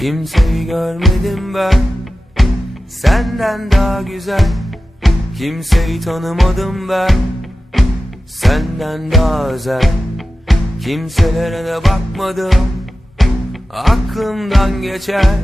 Kimseyi görmedim ben. Senden daha güzel. Kimseyi tanımadım ben. Senden daha özel. Kimselere de bakmadım. Aklımdan geçer.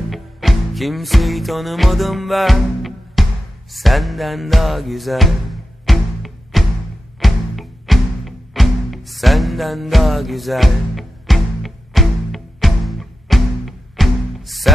Kimseyi tanımadım ben. Senden daha güzel. Senden daha güzel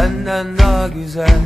Senden daha güzel.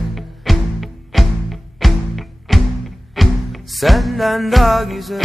Senden daha güzel.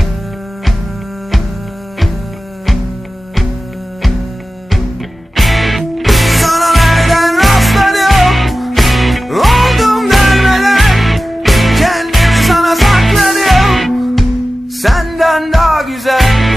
Senden daha güzel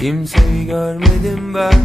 Kimseyi görmedim ben.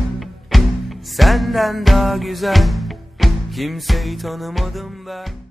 Senden daha güzel. Kimseyi tanımadım ben